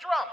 drums.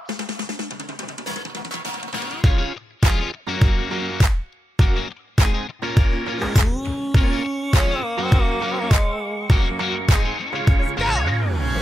Oh.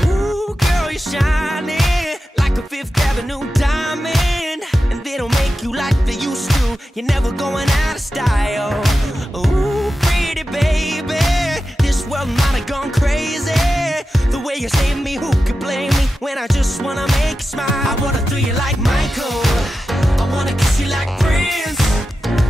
Ooh, girl, you're shining like a Fifth Avenue diamond. And they don't make you like they used to. You're never going out of style. Ooh, pretty baby. This world might have gone crazy. The way you save me, who could blame me? When I just wanna make smile. I wanna throw you like Michael. I wanna kiss you like Prince.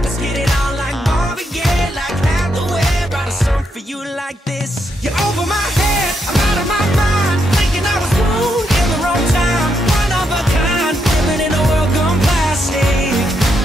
Let's get it on like Marvin Gaye, like Hathaway. Write a song for you like this. You're over my head, I'm out of my mind. Thinking I was born in the wrong time. One of a kind, living in a world gone plastic.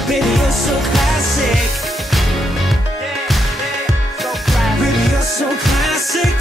Baby, you're so classic. Baby, you're so classic.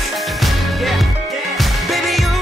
Yeah, yeah. Baby, you,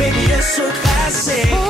baby, you're so classic.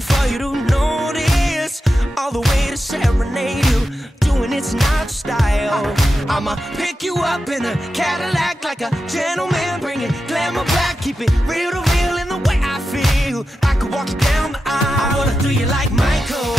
Anything for you to notice. All the way to serenade you, doing it's not style. I'ma pick you up in a Cadillac like a gentleman, bring it glamour back, keep it real to real in the way I feel. I could walk you down the aisle. I wanna throw you like Michael.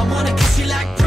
I wanna kiss you like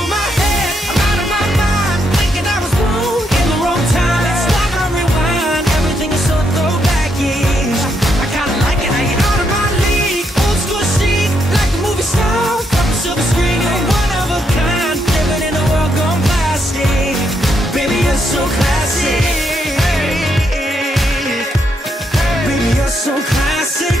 so classic.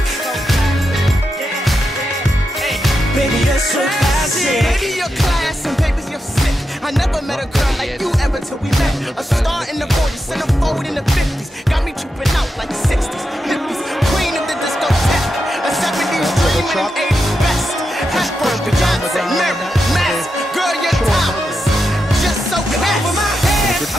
Baby, you're so classic. Baby, you're class and baby, you're sick. I never met a girl like you ever till we met. A star in the 40s, centerfold in the 50s. Got me tripping out like 60s, hippies. Queen of the discotheque. A 70s dream and an 80s best. Hepburn, Beyonce, Mary,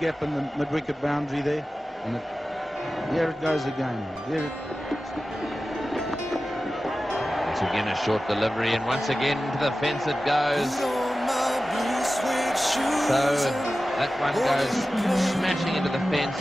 gap in the mid-wicket boundary there, and it, there it goes again. There it, Once again, a short delivery, and once again to the fence it goes. So that one goes smashing into the fence.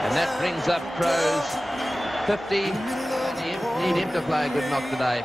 And that brings up Crowe's 50. Need, him to play a good knock today.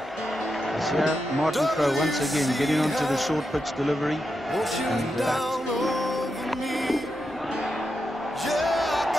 here, Martin Crowe once again getting onto the short pitch delivery, and uh,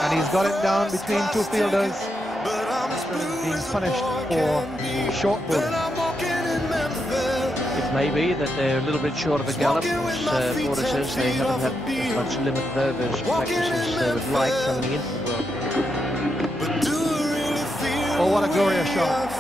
and he's got it down between two fielders. Being punished for short bowling. It may be that they're a little bit short of a gallop, as uh, Porter says. They haven't had as much limited overs practice as they would like coming into the World Cup. Oh, what a glorious shot.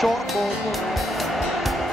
Short ball.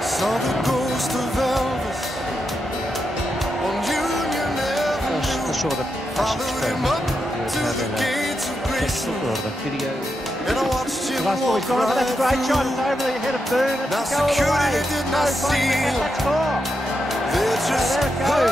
Just the sort of passage stroke you would have in a textbook or a video. Glasgow, he's gone for that great shot. It's over the head of Boone. It's go all the way. No point to hit that score. there it goes.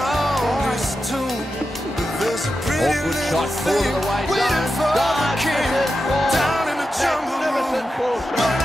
Awkward shot, ball to the way. Dodge, misses, ball. Magnificent ball shot.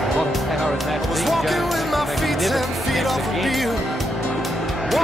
A lot of power in that. Dean Jones makes never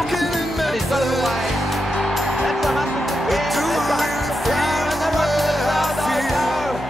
again. And he's got it away. That's a hundred again. That's a hundred for Brown. And the one to the ground. No.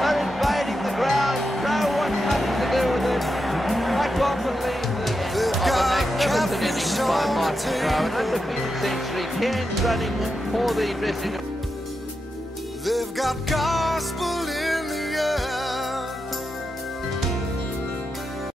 They're invading the ground. Crowe wants nothing to do with it. I can't believe this. Of a magnificent innings by Martin Crowe. An undefeated century. Cairns running for the dressing room. They've got gospel